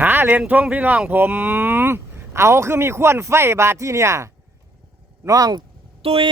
หาเรียญทวงพี่น้องผม เอาคือมีควนไฟบาทที่เนี่ยน้องตุย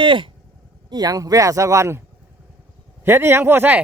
อีหยังแวะซะก่อนเฮ็ดอีหยังพ่อใส่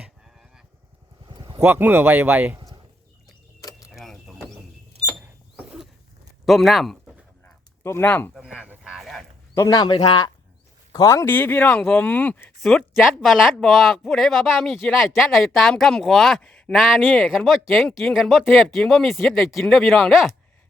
ควักมือไวไวต้มน้ำต้มน้ำต้มน้ำไปทาแล้วเนี่ยต้มน้ำไปทาของดีพี่น้องผม สุดจัดประหลัดบอก ผู้ใดว่าบ้ามีขี้ไร่จัดให้ตามคำขอ นานี่คันบ่เจ๋งกิงคันบ่เทพกิงบ่มีสิทธิ์ได้กินเด้อพี่น้องเด้อ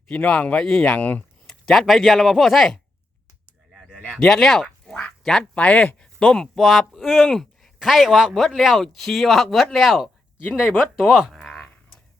พี่น้องว่าอีหยังจัดไปเดียวแล้วบ่พ่อใส่เดือดแล้วเดือดแล้วว้าจัดไปต้มปอบเอื้องไข่ออกเบิดแล้วฉี่ออกเบิดแล้วกินได้เบิดตัวอ่า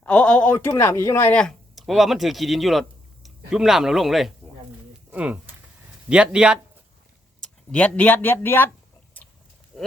เอาเอาเอาจุ่มน้ำอีกจักหน่อยเนี่ยเพราะว่ามันถือขี้ดินอยู่รถจุ่มน้ำแล้วลงเลยอืมเดียดเดียดเดียดเดียดเดียดเดียด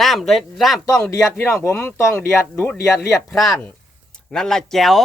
น้ำเด็ดน้ำต้องเดียดพี่น้องผมต้องเดียดดูเดียดเลียดพร่าน นั่นละแจ๋ว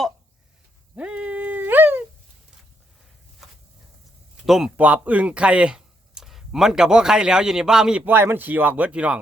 ต้มปอบอึ่งไข่มันกับพวกไข่แล้วอยู่นี่บ้ามีป้อยมันฉี่ออกเบิดพี่น้อง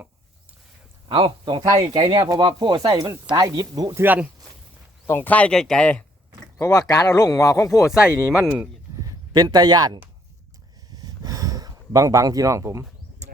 เอาตรงไทยไก่เนี่ยเพราะว่าพวกไส้มันสายดิบดุเทือนตรงไทยไก่ไก่เพราะว่าการเอาลงหัวของพวกไส้นี่มันเป็นตะยานบังบังพี่น้องผม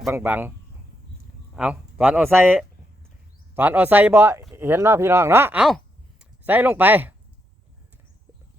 บังบังเอาตอนเอาใส่ตอนเอาใส่บ่เห็นเนาะพี่น้องเนาะเอา ใส่ลงไป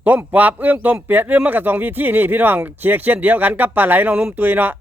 ต้มปอบเอื้องต้มเป็ดเอื้องมันก็สองวิธีนี่พี่น้องเชียกเช่นเดียวกันกับปลาไหลน้องนุ่มตุยเนาะ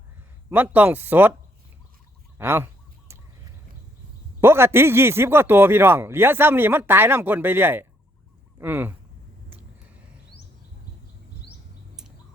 มันต้องสดเอาปกติยี่สิบก็ตัวพี่น้อง เหลือซ้ำนี่มันตายน้ำก้นไปเรื่อยอืม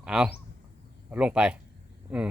เอาเอาลงไป อืม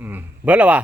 อืมเบิดแล้ววะ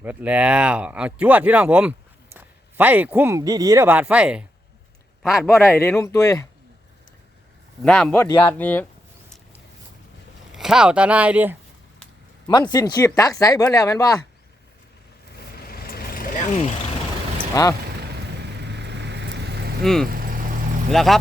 เบิดแล้ว เอาจวดพี่น้องผม ไฟคุ้มดีๆเด้อบาดไฟพลาดบ่ได้เด้นุ่มตุยน้ำบ่เดียดนี่ข้าวตาหนายดิมันสิ้นชีพตักใสเบิดแล้วแม่นบ่อืมเอาอืมแล้วครับ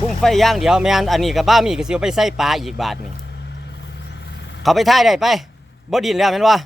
คุ้มไฟย่างเดียวแม่นอันนี้กับบ้ามีก็สิเอาไปใส่ปลาอีกบาทนี่เขาไปท่ายได้ไปบ่ดินแล้วแม่นว่า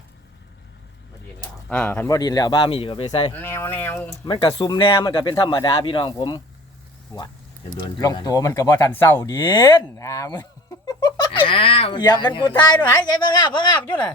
อ่าคันบ่ดินแล้วบ้ามีก็ไปใส่แนวแนวมันก็ซุ่มแน่มันก็เป็นธรรมดาพี่น้องผมจะโดนลงตัวมันก็บ่ทันเศร้าดินอ่ามึงอ้าวเหยียบเป็นกูตายดูหายใจพังงาบพังงาบอยู่น่ะ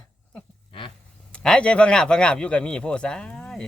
หายใจพังงาบพังงาบอยู่กับมีโพซ้าย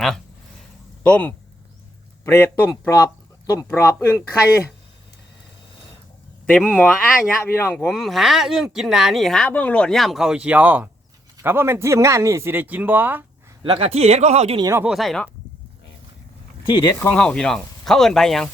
อะต้มเปรตต้มปลอบต้มปลอบอึ้งไข่เต็มหมออ้ายะพี่น้องผมหาอึ้งกินหนานี่หาเบื้องโลดย่ำเขาเชียว กับว่าเป็นทีมงานนี่สิได้กินบ่แล้วก็ที่เด็ดของเฮาอยู่นี่เนาะโพไส้เนาะที่เด็ดของเฮาพี่น้อง เขาเอิ้นใบหยัง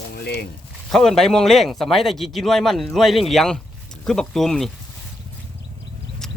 มงเล่งเขาเอิ้นใบม่วงเล้งสมัยแต่กินกินหน่วยมันหน่วยเลี้ยงเหลียงคือบักตุมนี่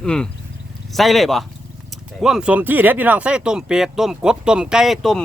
อืมใส่เลยบ่ร่วมสมที่เด็ดพี่น้องใส่ต้มเป็ดต้มกบต้มไก่ต้ม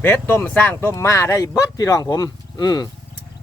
เป็ดต้มสร้างต้มม้าได้เบิดพี่น้องผม อืม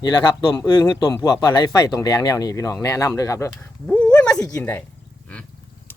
นี่แหละครับต้มอึ่งคือต้มพวกปลาไหลไฟตรงแดงแนวนี้พี่น้องแนะนำด้วยครับเด้อบุ้ยมาสิกินได้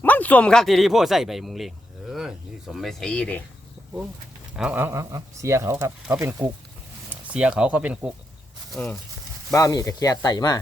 มันสมครับที่ดีพ่อใส่ใบม่วงเล้งเออนี่สมไม่สีดิเอาเอาเอาเอาเสียเขาครับ เขาเป็นกุก เสียเขาเขาเป็นกุกอืมบ้ามีกับแค่ไต่มา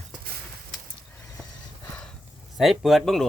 ใส่เปิดเบิ่งดู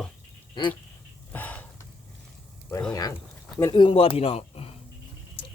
เปิดตรงหยังแมันอึ้งบัวพี่น้อง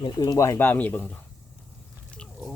แมันอึ้งบัวให้บ้ามีเบิ่งดูโอ้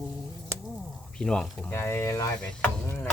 พี่น้องผมใจลอยไปถึงไหน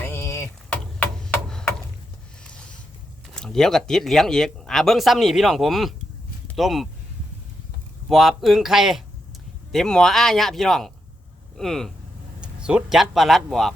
เดี๋ยวก็ติดเลี้ยงอีกอ่าเบิ่งซ้ำนี่พี่น้องผม ต้มปอบอึ้งไข่เต็มหมออ้ายะพี่น้อง อืมสุดจัดประลัดบอก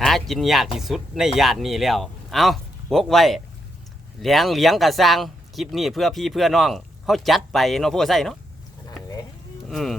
หากินยากที่สุดในยานนี้แล้ว เอาปกไว้เลี้ยงเลี้ยงกระซังคลิปนี้เพื่อพี่เพื่อน้องเขาจัดไปเนาะพวกใส่เนาะอืม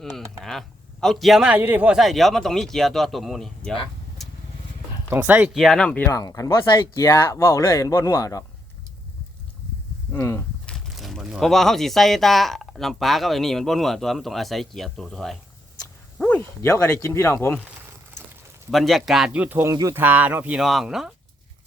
อืมอะเอาเกียร์มาอยู่ดิพ่อใส่เดี๋ยวมันต้องมีเกียร์ตัวตัวมูนี่เดี๋ยว ต้องใส่เกียร์น้ำพี่น้องคันบ่ใส่เกียร์เว้าเลยมันบ่นัวดอก อืมเพราะว่าเขาสิใส่ตาน้ำปลาก็ไอ้นี่มันบ่นัวตัวมันต้องอาศัยเกียร์ตัวถอยอุ้ยเดี๋ยวก็ได้กินพี่น้องผม บรรยากาศอยุทงอยุทาเนาะพี่น้องเนาะ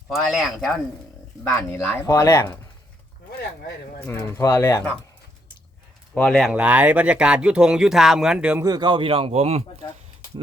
พอแรงแถวบ้านนี่หลายพอแรงอืมพอแรงพอแรงหลายบรรยากาศอยุทงอยุทาเหมือนเดิมคือเก่าพี่น้องผม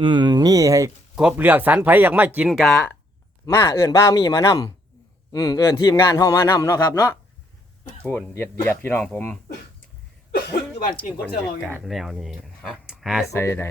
อืมนี่ให้ ครบเลือกสรรไผอยากมากินกะ มาเอื้อนบ้ามีมานํอืมเอื้อนทีมงานเฮามานํเนาะครับเนาะพูนเดียดเดียดพี่น้องผมอยู่บ้านปิ่งกบบรรเสมอยากาศแนวนี้ฮะหาใส่ได้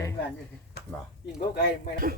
ปิ่งกบไก่ไม่นะ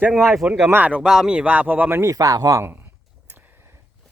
จังน้อยฝนก็มาดอกบ้าวมีว่าเพราะว่ามันมีฟ้าห้อง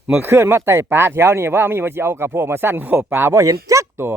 เมื่อคืนมาไต่ปลาแถวนี้ว่ามีว่าสิเอากระโพกมาสั้นโพกปลาบ่เห็นจักตัว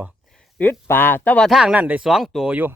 อึดปลาแต่ว่าทางนั้นได้สองตัวอยู่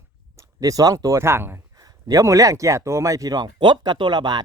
ได้สองตัวทางนั้น เดี๋ยวมือแรงแก่ตัวไม่พี่น้องกบกับตัวละบาท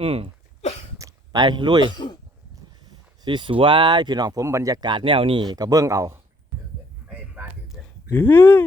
อืมไปลุยสีสวยๆพี่น้องผมบรรยากาศแนวนี้ก็เบิ่งเอาไอ้ปลาถือเบ็ดเฮ้ย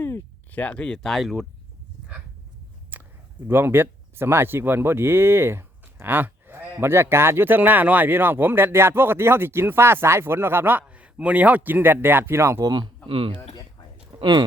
แช่คือตายหลุด ดวงเบ็ดสมาชิกวันบ่ดีอะบรรยากาศอยู่เทิงหน้าหน่อยพี่น้องผมแดดแดดปกติเขาสิกินฟ้าสายฝนนะครับเนาะมื้อนี้เขากินแดดแดดพี่น้องผม อืมอืม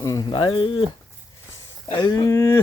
เออเออ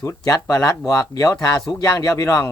สุดจัดประหลัดบอกเดี๋ยวทาสุกอย่างเดียวพี่น้อง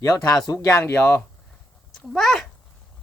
เดี๋ยวทาสุกอย่างเดียวบ้า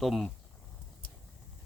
ตุ่ม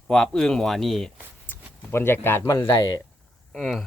ปอบเอื้องหมอนี่ บรรยากาศมันได้อืม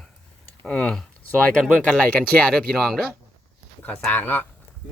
อืมซอยกันเบิ่งกันไหลกันแช่เด้อพี่น้องเด้อข้าวสากเนาะ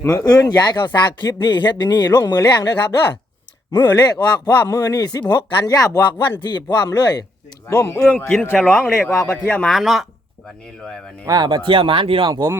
มืออื่นย้ายเขาสากคลิปนี้เฮ็ดนี่ลงมือแรงเด้อครับเด้อ มือเลขออกพร้อมมือนี่16กันยาบวกวันที่พร้อมเลยต้มเอื้องกินฉลองเลขออกบัดเทียหมานเนาะวันนี้รวยวันนี้ว่าบัดเทียหมานพี่น้องผม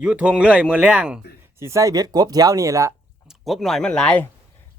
อยู่ทงเลยมือแรงสิใส่เบ็ดกบแถวนี่ละกบหน่อยมันหลาย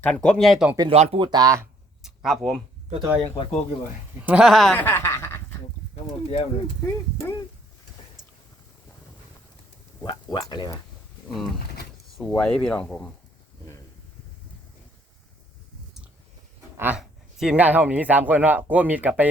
คันกบใหญ่ต้องเป็นดอนปูตา ครับผมตัวทอยยังขวดโคกอยู่บ่ทั้งหมดเตรียมเลยวะวะเลยว่ะอืมสวยพี่น้องผม อืม อะทีมงานเฮามีสามคนเนาะโกมิดกับไป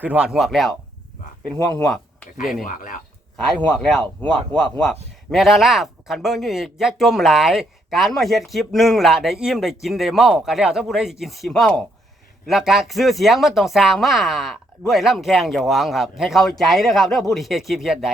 ขึ้นหอดหวกแล้ว เป็นห่วงหวกไปเดี๋ขายวยนี้หมวกแล้วขายหวกแล้วหวกหวกหวกแม่ดาราขันเบิ้งอยู่นี่อย่าจมหลาย การมาเฮ็ดคลิปหนึ่งล่ะได้อิ่มได้กินได้เมาก็แล้วถ้าผู้ใดสิกินสิเมาแล้วก็ซื้อเสียงมันต้องสร้างมาด้วยลำแข้งเจ้าของครับ ให้เข้าใจเด้อครับเด้อผู้ที่เฮ็ดคลิปเฮ็ดใด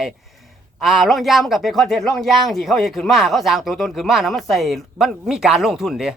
อ่าร่องยางมันก็เป็นคอนเทนต์ร่องยางที่เขาเฮ็ดขึ้นมาเขาสร้างตัวตนขึ้นมานะมันใส่มันมีการลงทุนเด้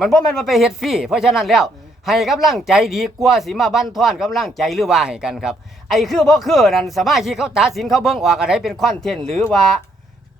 มันบ่แม่นว่าไปเฮ็ดฟรีเพราะฉะนั้นแล้ว ให้กำลังใจดีกว่าสิมาบันทอนกำลังใจหรือว่าให้กันครับ ไอ้คือบ่คือนั่นสมาชิกเขาตัดสินเขาเบิ่งออกอะไรเป็นคอนเทนต์หรือว่า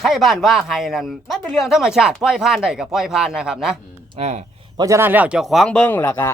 ใครบ้านว่าให้นั่นมันเป็นเรื่องธรรมชาติปล่อยผ่านได้ก็ปล่อยผ่านนะครับนะอืมอ่าเพราะฉะนั้นแล้วเจ้าของเบิ่งแล้วก็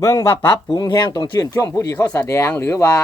เบิ่งว่าปรับปรุงแห้งตรงชื่นช่วงผู้ที่เขาแสดงหรือว่า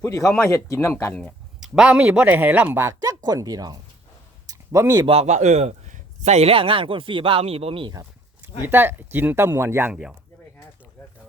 ผู้ที่เขามาเฮ็ดกินน้กันเนี่ยบ้ามีบ่ได้ให้ลำบากจักคนพี่น้องบ่มีบอกว่า เออใส่แรงงานคนฟรีบ้ามีบ่มีครับ มีแต่กินแตะมวนอย่างเดียวอย่าไปหาตัวแล้วเขา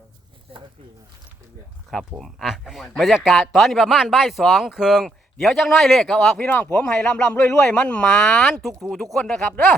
ใส่รถปีมาเป็นเรื่องครับผมอะตะมวนบรรยากาศตอนนี้ประมาณบ่ายสองเคืองเดี๋ยวจังน้อยเลขก็ออกพี่น้องผมให้ลำลำรวยรวยมันหมานทุกถูทุกคนนะครับเด้อ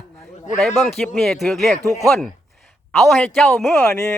ผู้ใดเบิ่งคลิปนี้ถือเลขทุกคน เอาให้เจ้าเมื่อนี่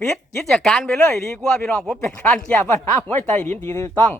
ปิดกิจการไปเลยดีกว่าพี่น้องผมเป็นการแก้ปัญหาไว้ใต้ดินที่ถูกต้อง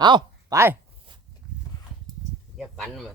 เอาไปเรียกฟันมา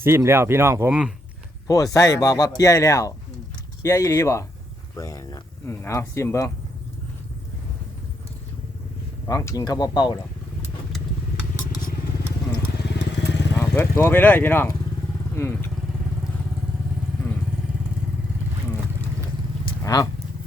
ซิมแล้วพี่น้องผม โพดไส้บอกว่าเปี้ยแล้ว เปี้ยอีหลีบ่เปื่อยเนาะอืมเอาซิมเบิ่งร้องกินเขาบ่เป่าหรอกอืมเอาเบิดตัวไปเลยพี่น้องอืมอืมอืมเอา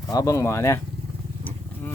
ขอเบิ่งหมอเนี่ยอื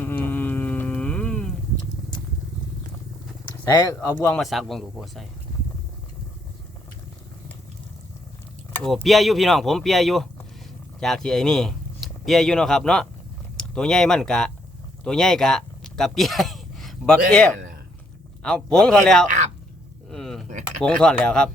มใส่เอาบ่วงมาสักเบิ่งดูโพดใส่โอ้เปียอยู่พี่น้องผมเปียอยู่ จากที่ไอ้นี่เปียอยู่เนาะครับเนาะตัวใหญ่มันกะ ตัวใหญ่กะกะเปียบักเอฟเอาผงทอนแล้วอับอืมผงทอนแล้วครับ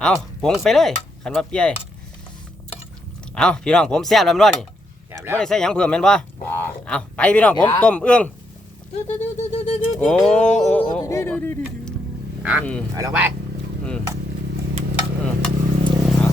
เอาผงไปเลยคันว่าเปียเอาพี่น้องผมแซ่บแล้วแมันร้อนนี่จับแล้วไม่ได้ใส่หยังเพิ่มแม่นบ่บ่เอาไปพี่น้องผมต้มเอื้องโอ้โอ้โอ้โอ้อะอืมเอาลงไป อืมอืมเอา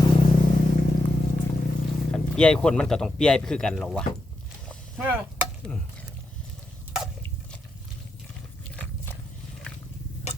คัน เปียคนมันก็ต้องเปียคือกันเหรอวะ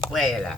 เปื่อยล่ะ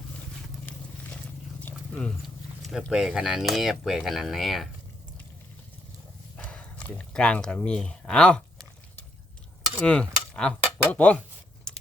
อืมไม่เปื่อยขนาดนี้เปื่อยขนาดไหนอะเป็นกลางก็มี เอาอืมเอาผมผม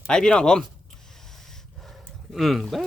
ไปพี่น้องผม อืมเบ้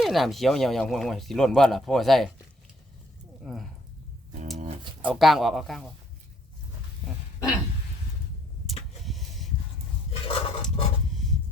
ยน้ำเขียวเหี่ยวเหี่ยวห่วงห่วงสิหล่นบ่ล่ะพ่อใส่อืมเอากลางออก เอากลางออก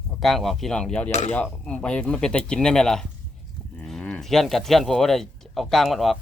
เอากลางออกพี่น้องเดี๋ยวเดี๋ยวเดี๋ยวไปมันเป็นแต่กินได้ไหมล่ะอืมเทือนกับเทือนผมว่าได้เอากลางมันออก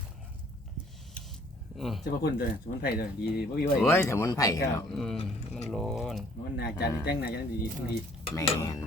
ออืมสรรพคุณด้วยสมุนไพรด้วยดีบ่มีไว้โอ้ยสมุนไพรเนาะอืมมันร้อนมันนาจานแจ้งนาจานดีดีแม่น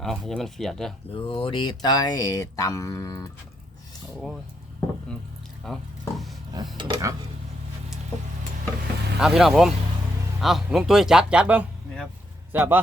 เอาอย่ามันเฟียดเด้อดูดีต้อยต่โอ้ยอืมเอาำเอาเอาพี่น้องผม เอานุ่มตุ้ยจัดจัดเบิ้งนี่ครับแซ่บปะ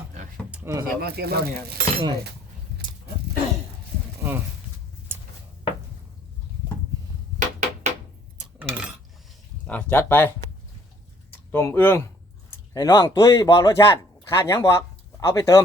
อืมเสียบ้างเสียบ้าเจ้างนี่ครับอืมอืมอืมเอาจัดไปต้มเอื้องให้น้องตุ้ยบอกรสชาติ ขาดหยังบอก เอาไปเติม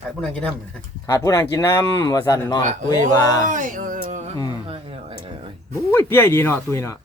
ขายผู้นั้นกินน้ำขาดผู้นางกินน้ำว่าสั่นน้องตุ้ยว่าโอ้ยโอ้ยอืมโอ้ยโอ้ยโอ้ยอุ้ยเปรี้ยดีเนาะตุ้ยเนาะ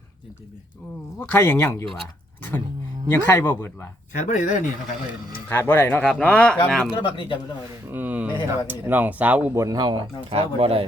โอ้ว่าใครยังยังอยู่วะตัวนี้ยังใครบ่เบิดวะขายบ่ได้ได้นี่เขาขายบ่ได้นี่ขาดบ่ได้เนาะครับเนาะจำน้ก็บักนี่จำไม่ได้เลยำอืมไม่ใช่ระบักนี่ น้องสาวอุบลเฮาขาดบ่ได้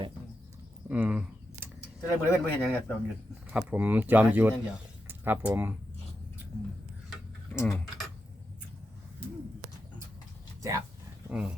อืมจะได้บริเวณไม่เห็นยังไงจอมหยุดครับผมจอมหยุดครับผม อืมแซ่บอืม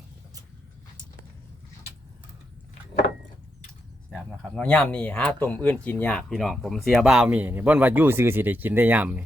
แบบนะครับเนาะย่ามนี่หาต้มอื่นกินยากพี่น้องผมเสียบ้าวมีนี่บ่นว่าอยู่ซื้อสิได้กินได้ย่ามนี่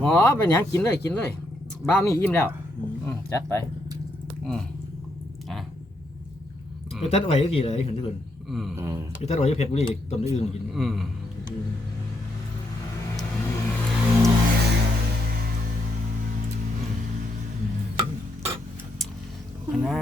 บ่เป็นหยังกินเลยกินเลย บ้าวมีอิ่มแล้วอืมจัดไป อืมอะไปตัดอ้อยทีเลยเห็นทุกคนอืมอืมไปตัดอ้อยเพชรบุรีต้มได้อื่นกินอืมนะ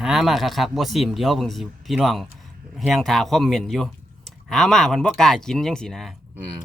หามาคักๆบ่ซิมเดี๋ยวเบิ่งสิพี่น้อง แฮงถาคอมเมนต์อยู่ หามาเพิ่นบ่กล้ากินจังซี่นะอืม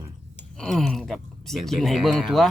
อืมกับสิเป็นไปกินให้แล้วเบิ่งตัว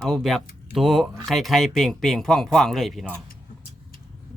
เอาแบบตัวไข่ไข่เป่งเป่งพ่องพ่องๆเลยพี่น้อง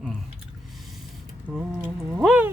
อืมโอ้ย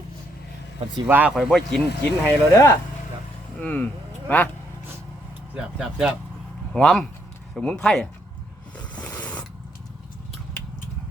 เพิ่นสิว่าข่อยบ่กินกินให้แล้วเด้ออืมมาจับจับจับหอมสมุนไพร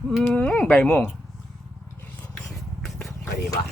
อืมใบม่วงพอดีป่ะ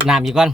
ดน้ำอีกก่อน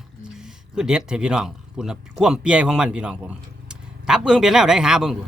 คือเด็ดเถอะพี่น้องปุ่นน่ะควมเปียของมันพี่น้องผม ตับเอื้องเป็นแล้วได้หาเบิ่งดู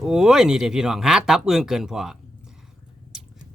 โอ้ยนี่เด้พี่น้องหาตับเอื้องเกินพอ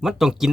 มันต้องกิน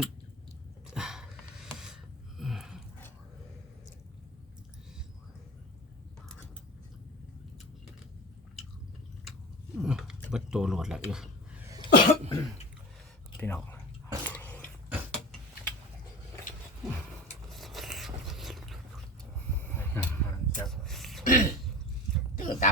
เบัดโตโหลดแล้วเออ พี่น้อง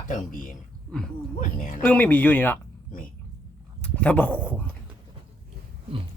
ตึงตับตึงบีนวันเนี้ยนะเอื้องไม่มีอยู่นี่เนาะมีถ้าบอกขม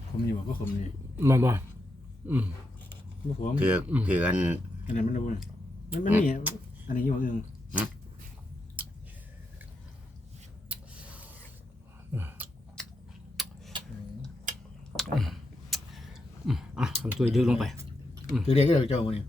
ผมอยู่ก็ผมนี่ไม่บ่อืมก็ผมถือถือกัน อันนั้นมันรู้มันมันนี่อันนี้อยู่อื่นอะทำตัวดื้อลงไปตัวเล็กก็เราเจ้าเนี่ย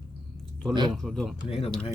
ทดลงทดลงตัวเล็กเราเป็นให้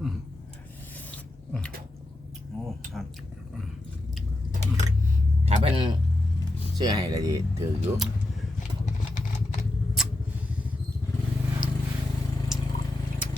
อืมโอ้ ครับ ถ้าเป็นเสื้อให้ก็ดีถืออยู่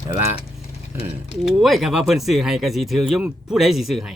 แต่ว่าอืมโอ้ยกับว่าเพิ่นซื้อให้ก็สิถือยุ่มผู้ใดสิซื้อให้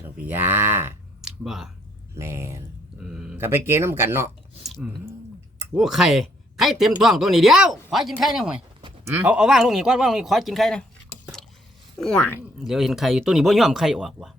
หลวงพี่ยาบ้าแมนอืมก็ไปเกณฑ์น้ำกันเนาะ อืมโอ้ไข่ไข่เต็มท้องตัวนี้เดียวขอกินไข่หนะห่วยเอาเอาว่างลงนี่ก่อนว่างลงนี่ขอกินไข่นะ ว้ายเดี๋ยวเห็นไข่ตัวนี้บ่ยอมไข่ออกว่ะ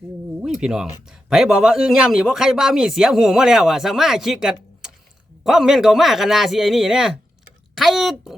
โอ้ยพี่น้องไผบอกว่าอึ้งย่ำนี่บ่ไข่บ้ามีเสียหูมาแล้วอะสามารถคิดกันความเม่นเก่ามากันนาสิไอ้นี่เนี่ยไข่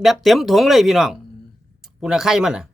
แบบเต็มถุงเลยพี่น้องปุ่นน่ะไข่มันน่ะ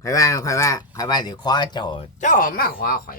ใครว่าใครว่าใครว่าเดี๋ยวคว้าเจ้าเจ้ามาคว้าข่อย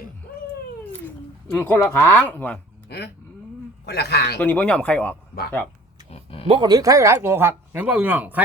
อืมคนละขางว่ะหืมคนละข้างตัวนี้บ่ยอมไข่ออกบ่ครับอืมปกติไข่หลายตัวครับเห็นบ่พี่น้องไข่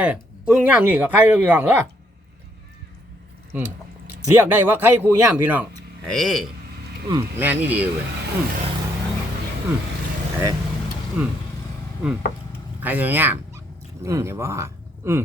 อึ้งย่ำนี่กับไข่เลยพี่น้องเด้อ เรียกได้ว่าใครคูย่ามพี่น้อง เฮ้ยแม่นี่ดีเว้ยเฮ้ยใครจะย่ามเนี่ยบ่อืม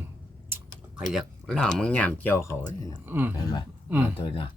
ใครจะล่ามึงย่ามเจ้าเขาเลยนะอืม เห็นปะอืม ตัวน่ะ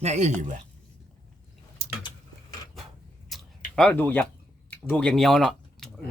เนี่ดีเว้ย แล้วดูอยากดูอย่างเหนียวเนาะ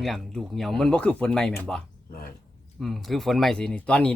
เนี่ยดูเหนียวมันบ่คือฝนใหม่แม่นบ่แม่นอืมคือฝนใหม่สินี่ตอนนี้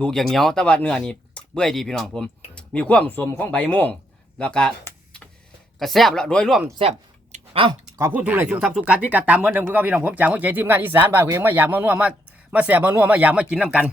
ดูอย่างเหนียว แต่ว่าเนื้อนี่เปื่อยดีพี่น้องผม มีความสมของใบม่วงแล้วก็ก็แซ่บแล้วโดยรวมแซ่บเอ้าขอพูดทุกเลยทุกทับทุกการที่กระตามเหมือนเดิมคือกับพี่น้องผมจากหัวใจทีมงานอีสานบ้านเวียงมาอยากมานัวมามาแซ่บมานัวมาอยากมากินน้ำกัน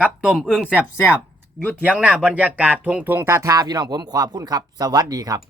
กับต้มอึ่งแซ่บแซ่บอยุดเถียงหน้าบรรยากาศทงทงทาทาพี่น้องผมขอบคุณครับ สวัสดีครับ